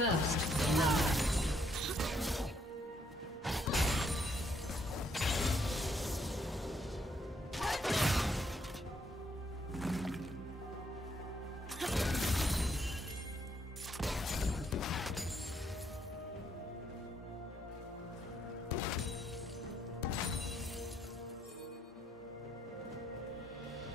First love.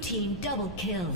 Team double kill.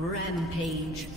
Rampage.